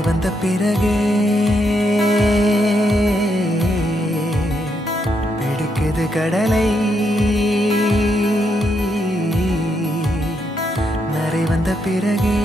நரை வந்த பிறகே பிடிக்குது கடலை. நரை வந்த பிறகே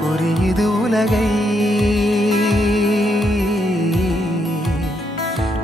புரியுது உலகை.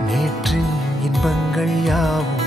நேற்றின் இன்பங்கள் யாவும்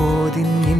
இன்றின்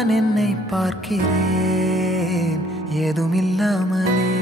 நான் என்னை பார்க்கிறேன். ஏதும் இல்லாமலே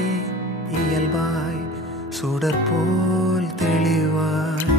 இயல்பாய் சுடர் போல் தெளிவாய்.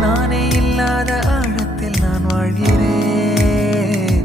நானே இல்லாத ஆழத்தில் நான் வாழ்கிறேன்.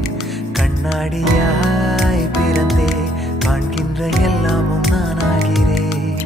கண்ணாடியாய் பிறந்தே காண்கின்ற எல்லாமும் நான் ஆகிறேன்.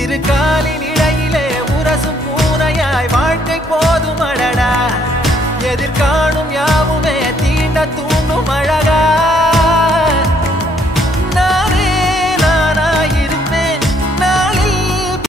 இரு காலின் இடையிலே உரசும் பூனையாய் வாழ்க்கை போதும் அடடா எதிர்காணும் யார்